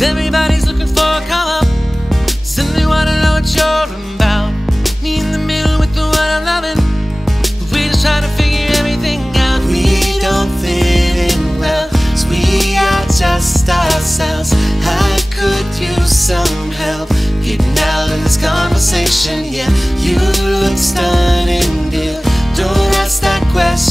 Everybody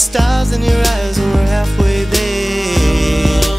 stars in your eyes and we're halfway there.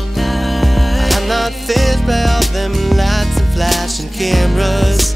I'm not fazed by all them lights and flashing cameras.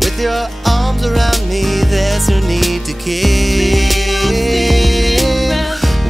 With your arms around me, there's no need to care.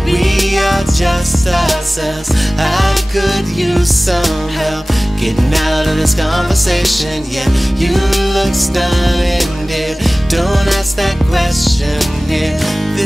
We are just ourselves. I could use some help getting out of this conversation. Yeah, you look stunning, dear. Don't ask that question.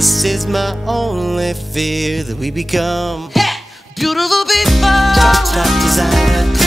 This is my only fear that we become hey! beautiful people. Top, top designer.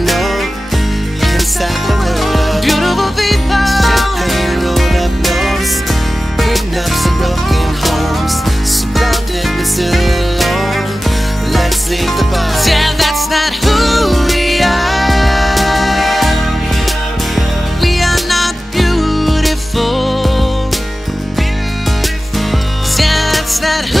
that